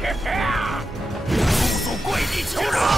速速跪地求饶！